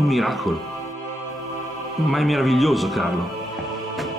Un miracolo. Ma è meraviglioso, Carlo.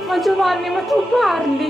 Ma Giovanni, ma tu parli!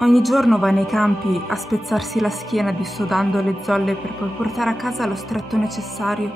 Ogni giorno va nei campi a spezzarsi la schiena dissodando le zolle per poi portare a casa lo stretto necessario.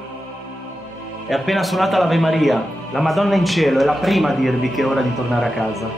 È appena suonata l'Ave Maria. La Madonna in cielo è la prima a dirvi che è ora di tornare a casa.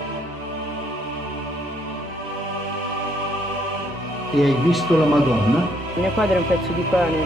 E hai visto la Madonna? Mio padre è un pezzo di pane.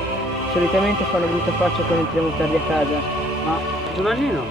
Solitamente fa una brutta faccia quando entriamo tardi a casa. Ma Giovannino,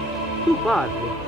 tu parli.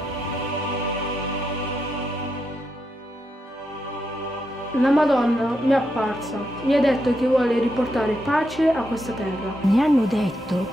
La Madonna mi è apparsa, mi ha detto che vuole riportare pace a questa terra. Mi hanno detto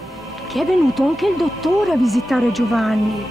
che è venuto anche il dottore a visitare Giovanni.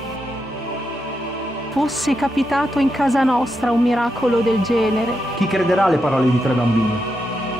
Fosse capitato in casa nostra un miracolo del genere. Chi crederà alle parole di tre bambini?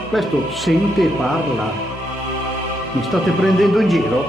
Questo sente e parla. Mi state prendendo in giro?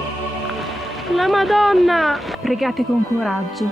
La Madonna! Pregate con coraggio,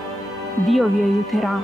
Dio vi aiuterà.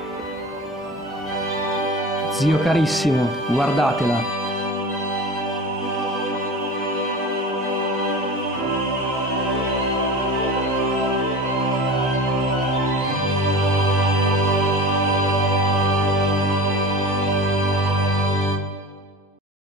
Zio carissimo, guardatela,